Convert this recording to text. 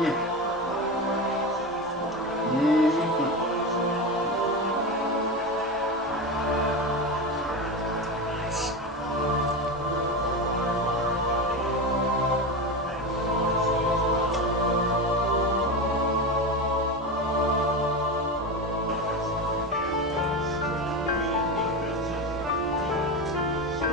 Yeah.